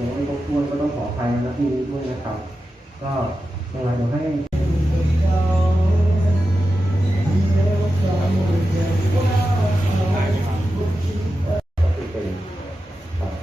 ยังไม่รบถ้วนก็ต้องขออภัยนะที่นี้ด้วยนะครับ ก็ยังไงเดี๋ยวให้ก็คือเป็น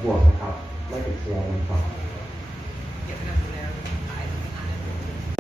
บวกนะครับ ไม่ติดเชื้อนะครับ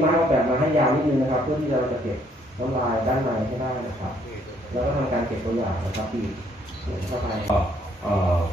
มาเอาแบบมาให้ยาวนิดนึงนะครับ เพื่อที่เราจะเก็บน้ำลายด้านในให้ได้นะครับ แล้วก็ทำการเก็บตัวอย่างนะครับที่เขียนเข้าไปก็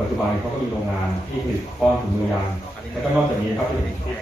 ปัจจุบันเขาก็มีโรงงานที่ผลิตก้อนถุงมือยางแล้วก็นอกจากนี้ครับเป็นถุงที่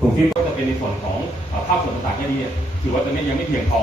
ถุงที่ก็จะเป็นในส่วนของเอ่อภาพส่วนต่างๆแค่นี้ถือว่าจะไม่ยังไม่เพียงพอ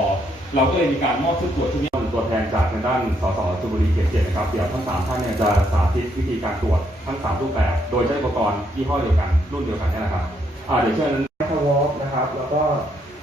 เราก็เลยมีการมอบชุดตรวจชุดนี้เป็นตัวแทนจากทางด้านสสชลบุรีเขตเจ็ดนะครับเดี๋ยวทั้งสามท่านเนี่ยจะสาธิตวิธีการตรวจทั้งสามรูปแบบ โดยใช้อุปกรณ์ยี่ห้อเดียวกันรุ่นเดียวกันเนี่ยนะครับอ่าเดี๋ยวเชิญแคทวอล์กนะครับ แล้วก็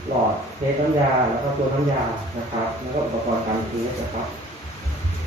หลอดเทสน้ำยาแล้วก็ตัวน้ำยานะครับ แล้วก็อุปกรณ์การเทสนะครับ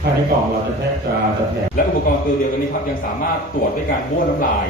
ภายในกล่องเราจะแทบจะจะแถมและอุปกรณ์ตัวเดียวกันนี้ครับยังสามารถตรวจด้วยการบ้วนน้ำลาย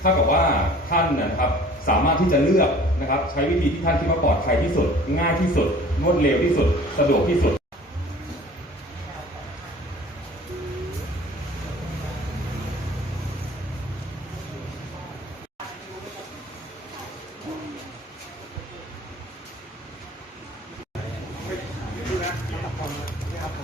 เท่ากับว่าท่านนะครับสามารถที่จะเลือกนะครับใช้วิธีที่ท่านคิดว่าปลอดภัยที่สุด ง่ายที่สุดรวดเร็วที่สุด สะดวกที่สุด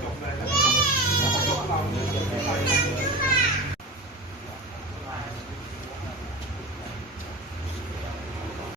จบเลย